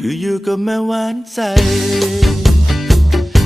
อยู่ๆก็มาหวานใจ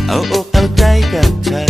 เอาอกเอาใจกับเธอ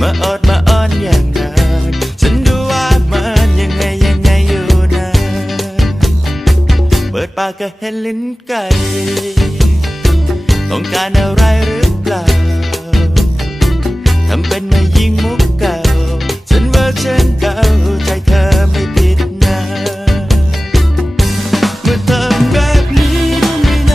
มาออดมาอ้อนอย่างนั้นฉันดูว่ามันยังไงยังไงอยู่นะ เปิดปากก็เห็นลิ้นไก่ ต้องการอะไรหรือ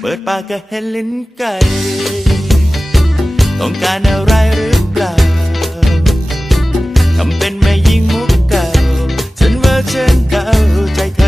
เปิดปากก็เห็นลิ้นไก่ต้องการอะไรหรือเปล่าทำเป็นไม่ยิงมุกเก่าฉันว่าฉันเก่าใจเธอ